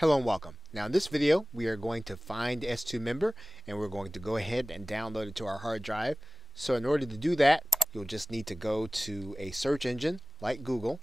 Hello and welcome. Now in this video we are going to find S2 member and we're going to go ahead and download it to our hard drive. So in order to do that you'll just need to go to a search engine like Google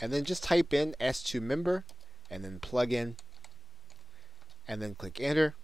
and then just type in S2 member and then plug in and then click enter.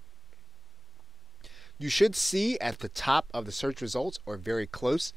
You should see at the top of the search results or very close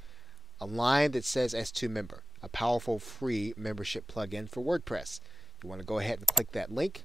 a line that says S2 member, a powerful free membership plugin for WordPress. You want to go ahead and click that link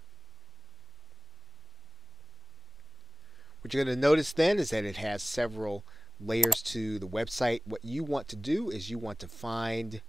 What you're going to notice then is that it has several layers to the website. What you want to do is you want to find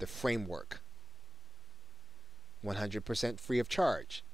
the framework 100% free of charge.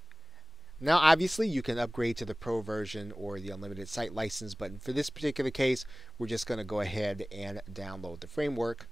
Now obviously you can upgrade to the pro version or the unlimited site license but for this particular case we're just going to go ahead and download the framework.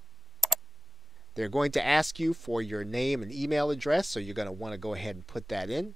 They're going to ask you for your name and email address so you're going to want to go ahead and put that in.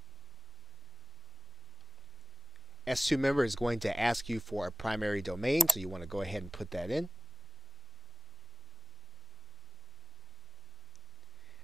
S2 member is going to ask you for a primary domain, so you want to go ahead and put that in.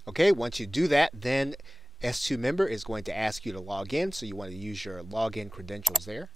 Okay, once you do that, then S2 member is going to ask you to log in, so you want to use your login credentials there.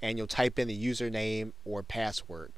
And you'll type in the username or password.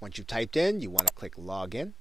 Once you've typed in, you want to click login.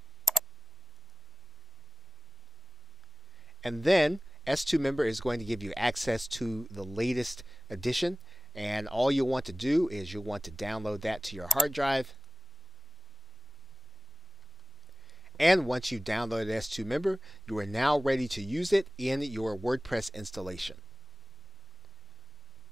And then S2 member is going to give you access to the latest edition and all you want to do is you'll want to download that to your hard drive and once you download S2 member you are now ready to use it in your WordPress installation.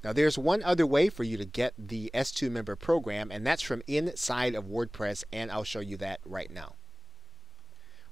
Now there's one other way for you to get the S2 member program and that's from inside of WordPress and I'll show you that right now.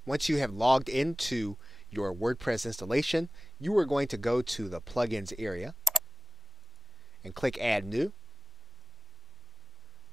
Once you have logged into your WordPress installation, you are going to go to the plugins area and click add new.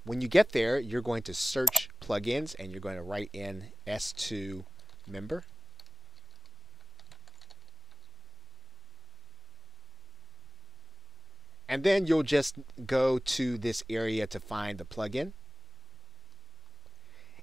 When you get there, you're going to search plugins and you're going to write in S2 member. And then you'll just go to this area to find the plugin.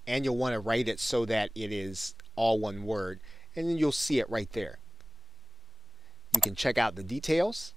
And you'll want to write it so that it is all one word and then you'll see it right there. You can check out the details.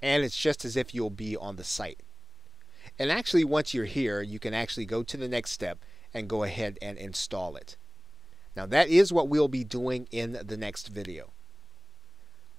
And it's just as if you'll be on the site. And actually, once you're here, you can actually go to the next step and go ahead and install it. Now, that is what we'll be doing in the next video.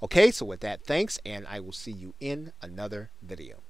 Okay, so with that, thanks, and I will see you in another video.